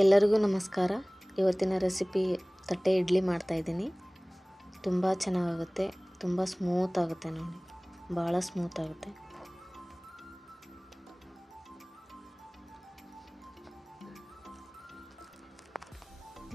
ಎಲ್ಲರಿಗೂ ನಮಸ್ಕಾರ. ಇವತ್ತಿನ ರೆಸಿಪಿ ತಟ್ಟೆ ಇಡ್ಲಿ ಮಾಡ್ತಾಯಿದ್ದೀನಿ ತುಂಬ ಚೆನ್ನಾಗಾಗುತ್ತೆ. ತುಂಬ ಸ್ಮೂತ್ ಆಗುತ್ತೆ ನೋಡಿ. ಭಾಳ ಸ್ಮೂತ್ ಆಗುತ್ತೆ.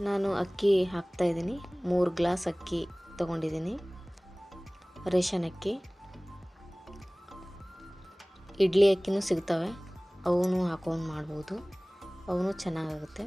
ನಾನು ಅಕ್ಕಿ ಹಾಕ್ತಾಯಿದ್ದೀನಿ ಮೂರು ಗ್ಲಾಸ್ ಅಕ್ಕಿ ತಗೊಂಡಿದ್ದೀನಿ. ರೇಷನ್ ಅಕ್ಕಿ. ಇಡ್ಲಿ ಅಕ್ಕಿನೂ ಸಿಗ್ತವೆ. ಅವನು ಹಾಕೊಂಡು ಮಾಡ್ಬೋದು. ಅವನು ಚೆನ್ನಾಗಾಗುತ್ತೆ.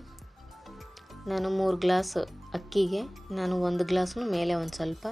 ನಾನು ಮೂರು ಗ್ಲಾಸ್ ಅಕ್ಕಿಗೆ, ನಾನು ಒಂದು ಗ್ಲಾಸ್ನು ಮೇಲೆ ಒಂದು ಸ್ವಲ್ಪ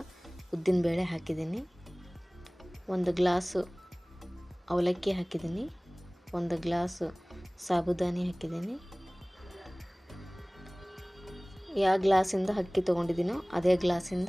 ಉದ್ದಿನಬೇಳೆ ಹಾಕಿದ್ದೀನಿ. ಒಂದು ಗ್ಲಾಸು ಅವಲಕ್ಕಿ ಹಾಕಿದ್ದೀನಿ. ಒಂದು ಗ್ಲಾಸ್ ಸಾಬುದಾನಿ ಹಾಕಿದ್ದೀನಿ. ಯಾವ ಗ್ಲಾಸಿಂದ ಅಕ್ಕಿ ತೊಗೊಂಡಿದ್ದೀನೋ ಅದೇ ಗ್ಲಾಸಿಂದ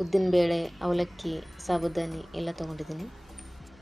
ಉದ್ದಿನಬೇಳೆ ಅವಲಕ್ಕಿ, ಸಾಬುದಾನಿ ಎಲ್ಲ ತೊಗೊಂಡಿದ್ದೀನಿ.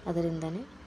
ಅದರಿಂದನೇ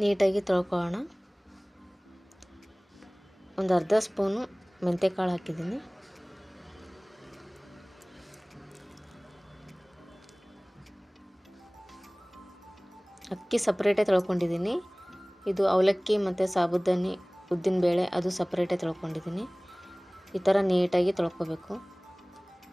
ನೀಟಾಗಿ ತೊಳ್ಕೊಳ್ಳೋಣ. ಒಂದು ಅರ್ಧ ಸ್ಪೂನು ಮೆಂತ್ಯಕಾಳು ಹಾಕಿದ್ದೀನಿ. ಅಕ್ಕಿ ಸಪ್ರೇಟೇ ತೊಳ್ಕೊಂಡಿದ್ದೀನಿ. ಇದು ಅವಲಕ್ಕಿ ಮತ್ತು ಸಾಬುದಾನಿ ಉದ್ದಿನಬೇಳೆ ಅದು ಸಪ್ರೇಟೇ ತೊಳ್ಕೊಂಡಿದ್ದೀನಿ. ಈ ಥರ ನೀಟಾಗಿ ತೊಳ್ಕೊಬೇಕು.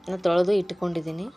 ನಾನು ತೊಳೆದು ಇಟ್ಕೊಂಡಿದ್ದೀನಿ.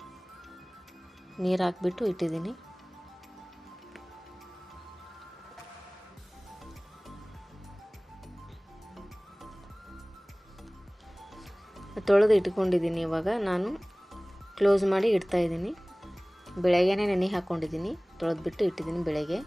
ನೀರು ಹಾಕ್ಬಿಟ್ಟು ಇಟ್ಟಿದ್ದೀನಿ. ತೊಳೆದು ಇಟ್ಕೊಂಡಿದ್ದೀನಿ ಇವಾಗ. ನಾನು ಕ್ಲೋಸ್ ಮಾಡಿ ಇಡ್ತಾಯಿದ್ದೀನಿ ಬೆಳಗ್ಗೆನೇ ನೆನೆ ಹಾಕ್ಕೊಂಡಿದ್ದೀನಿ ತೊಳೆದ್ಬಿಟ್ಟು ಇಟ್ಟಿದ್ದೀನಿ ಬೆಳಗ್ಗೆ.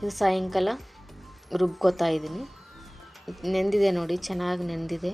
ಇದು ಸಾಯಂಕಾಲ ರುಬ್ಕೋತಾ ಇದ್ದೀನಿ. ನೆಂದಿದೆ ನೋಡಿ, ಚೆನ್ನಾಗಿ ನೆಂದಿದೆ.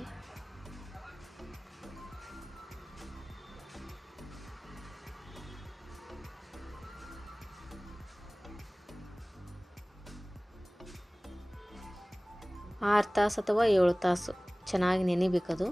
ಆರು ತಾಸು ಅಥವಾ ಏಳು ತಾಸು. ಚೆನ್ನಾಗಿ ನೆನಿಬೇಕದು.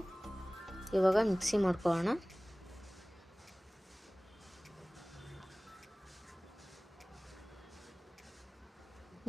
ಇವಾಗ ಮಿಕ್ಸಿ ಮಾಡ್ಕೊಳ್ಳೋಣ.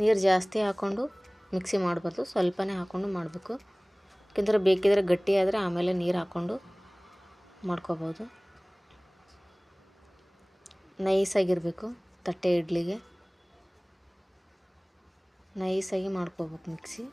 ನೀರು ಜಾಸ್ತಿ ಹಾಕ್ಕೊಂಡು ಮಿಕ್ಸಿ ಮಾಡಬಾರ್ದು, ಸ್ವಲ್ಪನೇ ಹಾಕ್ಕೊಂಡು ಮಾಡಬೇಕು. ಯಾಕೆಂದರೆ ಬೇಕಿದ್ರೆ ಗಟ್ಟಿ ಆದರೆ ಆಮೇಲೆ ನೀರು ಹಾಕ್ಕೊಂಡು ಮಾಡ್ಕೋಬೋದು. ನೈಸಾಗಿರಬೇಕು ತಟ್ಟೆ ಇಡ್ಲಿಗೆ. ನೈಸಾಗಿ ಮಾಡ್ಕೋಬೇಕು ಮಿಕ್ಸಿ.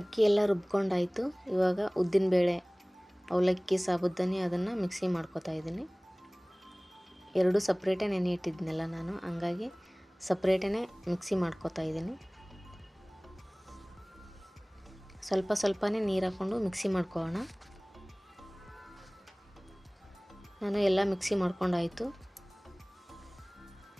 ಅಕ್ಕಿ ಎಲ್ಲ ರುಬ್ಕೊಂಡಾಯಿತು. ಇವಾಗ ಉದ್ದಿನಬೇಳೆ ಅವಲಕ್ಕಿ, ಸಾಬುದಾನಿ ಅದನ್ನು ಮಿಕ್ಸಿ ಮಾಡ್ಕೊತಾ ಇದ್ದೀನಿ. ಎರಡು ಸಪ್ರೇಟೇ ನೆನೆ ಇಟ್ಟಿದ್ನಲ್ಲ ನಾನು, ಹಂಗಾಗಿ ಸಪ್ರೇಟೇ ಮಿಕ್ಸಿ ಮಾಡ್ಕೊತಾ ಇದ್ದೀನಿ. ಸ್ವಲ್ಪ ಸ್ವಲ್ಪನೇ ನೀರು ಹಾಕ್ಕೊಂಡು ಮಿಕ್ಸಿ ಮಾಡ್ಕೊಳ್ಳೋಣ. ನಾನು ಎಲ್ಲ ಮಿಕ್ಸಿ ಮಾಡ್ಕೊಂಡಾಯಿತು.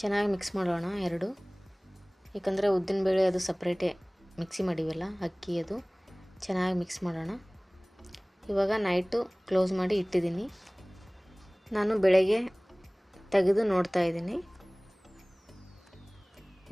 ಚೆನ್ನಾಗಿ ಮಿಕ್ಸ್ ಮಾಡೋಣ ಎರಡು. ಯಾಕಂದರೆ ಉದ್ದಿನಬೇಳೆ ಅದು ಸಪ್ರೇಟೇ ಮಿಕ್ಸಿ ಮಾಡಿವಲ್ಲ, ಅಕ್ಕಿ ಅದು ಚೆನ್ನಾಗಿ ಮಿಕ್ಸ್ ಮಾಡೋಣ. ಇವಾಗ ನೈಟು ಕ್ಲೋಸ್ ಮಾಡಿ ಇಟ್ಟಿದ್ದೀನಿ. ನಾನು ಬೆಳಗ್ಗೆ ತೆಗೆದು ನೋಡ್ತಾ ಇದ್ದೀನಿ.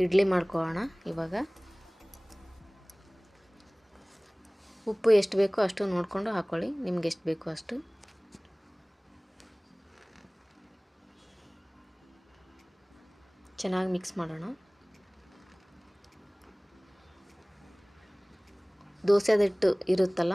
ಇಡ್ಲಿ ಮಾಡ್ಕೊಳ್ಳೋಣ ಇವಾಗ. ಉಪ್ಪು ಎಷ್ಟು ಬೇಕೋ ಅಷ್ಟು ನೋಡಿಕೊಂಡು ಹಾಕ್ಕೊಳ್ಳಿ ನಿಮ್ಗೆ ಎಷ್ಟು ಬೇಕೋ ಅಷ್ಟು. ಚೆನ್ನಾಗಿ ಮಿಕ್ಸ್ ಮಾಡೋಣ. ದೋಸೆದಿಟ್ಟು ಇರುತ್ತಲ್ಲ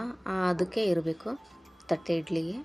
ಅದಕ್ಕೆ ಇರಬೇಕು ತಟ್ಟೆ ಇಡ್ಲಿಗೆ.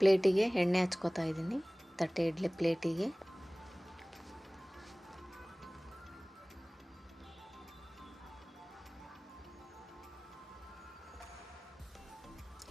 ಪ್ಲೇಟಿಗೆ ಎಣ್ಣೆ ಹಚ್ಕೋತಾ ಇದ್ದೀನಿ, ತಟ್ಟೆ ಇಡ್ಲಿ ಪ್ಲೇಟಿಗೆ.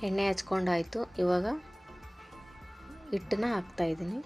ಎಣ್ಣೆ ಹಚ್ಕೊಂಡಾಯಿತು, ಇವಾಗ ಹಿಟ್ಟನ್ನ ಹಾಕ್ತಾಯಿದ್ದೀನಿ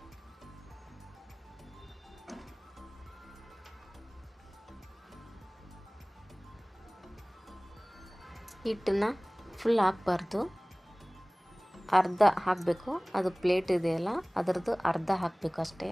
ಹಿಟ್ಟನ್ನ ಫುಲ್ ಹಾಕ್ಬಾರ್ದು. ಅರ್ಧ ಹಾಕಬೇಕು. ಅದು ಪ್ಲೇಟ್ ಇದೆಯಲ್ಲ ಅದರದ್ದು ಅರ್ಧ ಹಾಕಬೇಕು ಅಷ್ಟೇ.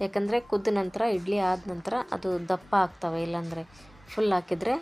ಯಾಕಂದರೆ ಕುದ್ದ ನಂತರ, ಇಡ್ಲಿ ಆದ ನಂತರ ಅದು ದಪ್ಪ ಆಗ್ತವೆ. ಇಲ್ಲಾಂದರೆ ಫುಲ್ ಹಾಕಿದರೆ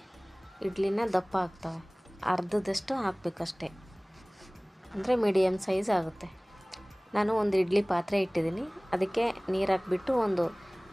ಇಡ್ಲಿನ ದಪ್ಪ ಆಗ್ತವೆ. ಅರ್ಧದಷ್ಟು ಹಾಕಬೇಕಷ್ಟೆ. ಅಂದರೆ ಮೀಡಿಯಮ್ ಸೈಜ್ ಆಗುತ್ತೆ. ನಾನು ಒಂದು ಇಡ್ಲಿ ಪಾತ್ರೆ ಇಟ್ಟಿದ್ದೀನಿ. ಅದಕ್ಕೆ ನೀರು ಹಾಕ್ಬಿಟ್ಟು ಒಂದು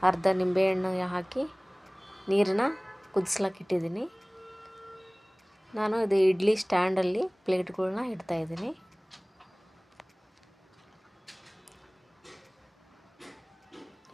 ಅರ್ಧ ನಿಂಬೆಹಣ್ಣು ಹಾಕಿ ನೀರನ್ನ ಕುದಿಸ್ಲಕ್ಕೆ ಇಟ್ಟಿದ್ದೀನಿ. ನಾನು ಇದು ಇಡ್ಲಿ ಸ್ಟ್ಯಾಂಡಲ್ಲಿ ಪ್ಲೇಟ್ಗಳನ್ನ ಇಡ್ತಾಯಿದ್ದೀನಿ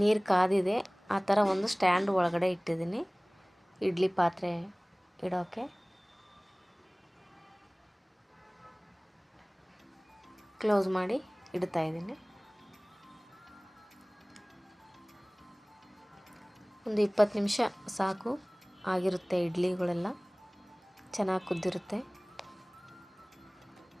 ನೀರು ಕಾದಿದೆ. ಆ ಥರ ಒಂದು ಸ್ಟ್ಯಾಂಡ್ ಒಳಗಡೆ ಇಟ್ಟಿದ್ದೀನಿ. ಇಡ್ಲಿ ಪಾತ್ರೆ ಇಡೋಕ್ಕೆ ಕ್ಲೋಸ್ ಮಾಡಿ. ಇಡ್ತಾ ಇದ್ದೀನಿ. ಒಂದು ಇಪ್ಪತ್ತು ನಿಮಿಷ ಸಾಕು. ಆಗಿರುತ್ತೆ ಇಡ್ಲಿಗಳೆಲ್ಲ. ಚೆನ್ನಾಗಿ ಕುದ್ದಿರುತ್ತೆ.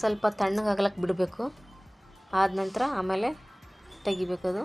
ಸ್ವಲ್ಪ ತಣ್ಣಗಾಗ್ಲಕ್ಕೆ ಬಿಡಬೇಕು. ಆದ ನಂತರ ಆಮೇಲೆ ತೆಗಿಬೇಕದು.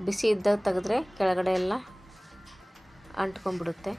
ಬಿಸಿ ಇದ್ದಾಗ ತೆಗೆದ್ರೆ ಕೆಳಗಡೆ ಎಲ್ಲ ಅಂಟ್ಕೊಂಡ್ಬಿಡುತ್ತೆ.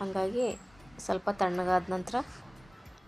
ಹಾಗಾಗಿ ಸ್ವಲ್ಪ ತಣ್ಣಗಾದ ನಂತರ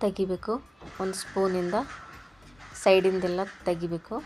ತೆಗಿಬೇಕು. ಒಂದು ಸ್ಪೂನಿಂದ ಸೈಡಿಂದೆಲ್ಲ ತೆಗಿಬೇಕು.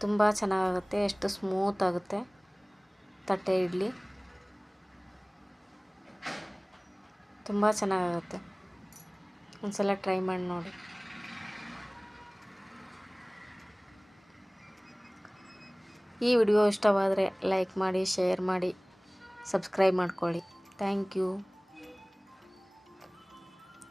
ತುಂಬ ಚೆನ್ನಾಗಾಗುತ್ತೆ. ಎಷ್ಟು ಸ್ಮೂತ್ ಆಗುತ್ತೆ. ತಟ್ಟೆ ಇಡ್ಲಿ. ತುಂಬ ಚೆನ್ನಾಗಾಗುತ್ತೆ. ಒಂದ್ಸಲ ಟ್ರೈ ಮಾಡಿ ನೋಡಿ. ಈ ವಿಡಿಯೋ ಇಷ್ಟವಾದರೆ ಲೈಕ್ ಮಾಡಿ, ಶೇರ್ ಮಾಡಿ, ಸಬ್ಸ್ಕ್ರೈಬ್ ಮಾಡ್ಕೊಳ್ಳಿ. Thank you.